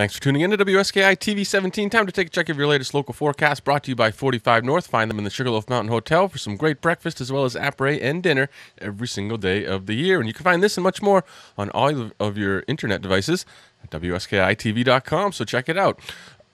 Thanks for tuning in to WSKI TV 17. Time to take a check of your latest local forecast brought to you by 45 North. Find them in the Sugarloaf Mountain Hotel for some great breakfast as well as après and dinner every single day of the year. And you can find this and much more on all of your internet devices at WSKITV.com. So check it out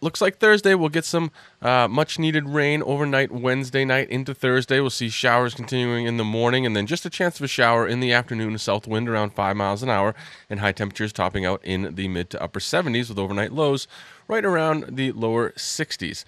looks like Thursday we'll get some uh, much needed rain overnight Wednesday night into Thursday. We'll see showers continuing in the morning and then just a chance of a shower in the afternoon, a south wind around 5 miles an hour, and high temperatures topping out in the mid to upper 70s with overnight lows right around the lower 60s.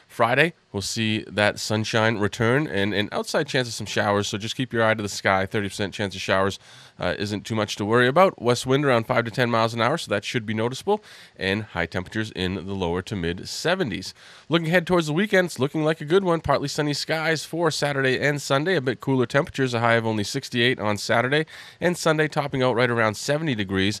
Friday, we'll see that sunshine return and an outside chance of some showers. So just keep your eye to the sky. 30% chance of showers uh, isn't too much to worry about. West wind around 5 to 10 miles an hour, so that should be noticeable. And high temperatures in the lower to mid 70s. Looking ahead towards the weekend, it's looking like a good one. Partly sunny skies for Saturday and Sunday. A bit cooler temperatures, a high of only 68 on Saturday. And Sunday topping out right around 70 degrees.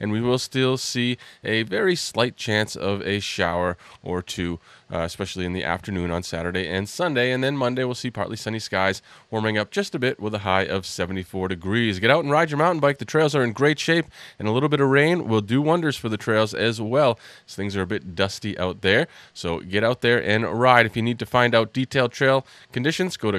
And we will still see a very slight chance of a shower or two uh, especially in the afternoon on Saturday and Sunday. And then Monday, we'll see partly sunny skies, warming up just a bit with a high of 74 degrees. Get out and ride your mountain bike. The trails are in great shape, and a little bit of rain will do wonders for the trails as well, as things are a bit dusty out there. So get out there and ride. If you need to find out detailed trail conditions, go to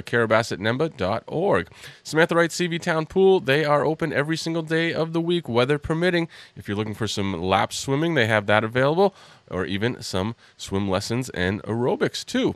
carrabassettnemba.org. Samantha Wright CV Town Pool, they are open every single day of the week, weather permitting. If you're looking for some lap swimming, they have that available or even some swim lessons and aerobics too.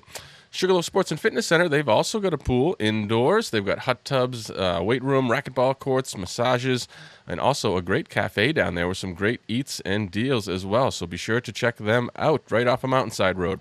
Sugarloaf Sports and Fitness Center, they've also got a pool indoors. They've got hot tubs, uh, weight room, racquetball courts, massages, and also a great cafe down there with some great eats and deals as well. So be sure to check them out right off a Mountainside Road.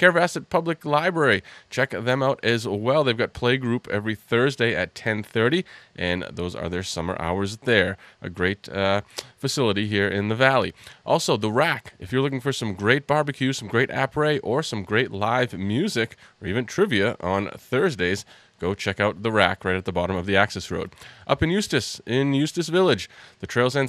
Carrabassett Public Library. Check them out as well. They've got playgroup every Thursday at 10:30, and those are their summer hours there. A great uh, facility here in the valley. Also, the Rack. If you're looking for some great barbecue, some great après, or some great live music, or even trivia on Thursdays go check out the rack right at the bottom of the access road. Up in Eustis, in Eustis Village, the Trails End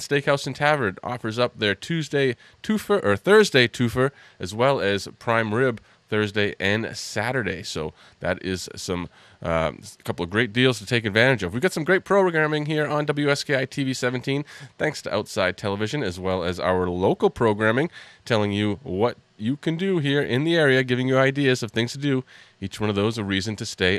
Steakhouse and Tavern offers up their Tuesday twofer or Thursday twofer, as well as prime rib Thursday, and Saturday. So that is some uh, a couple of great deals to take advantage of. We've got some great programming here on WSKI TV 17, thanks to Outside Television as well as our local programming, telling you what you can do here in the area, giving you ideas of things to do. Each one of those a reason to stay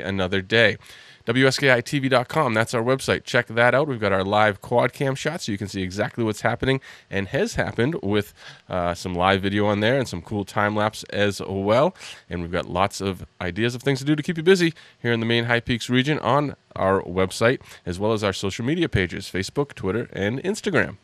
another day. WSKITV.com, that's our website. Check that out. We've got our live quad cam shots so you can see exactly what's happening and has happened with uh, some live video on there and some cool time lapse as well. And we've got lots of ideas of things to do to keep you busy here in the Maine High Peaks region on our website, as well as our social media pages Facebook, Twitter, and Instagram.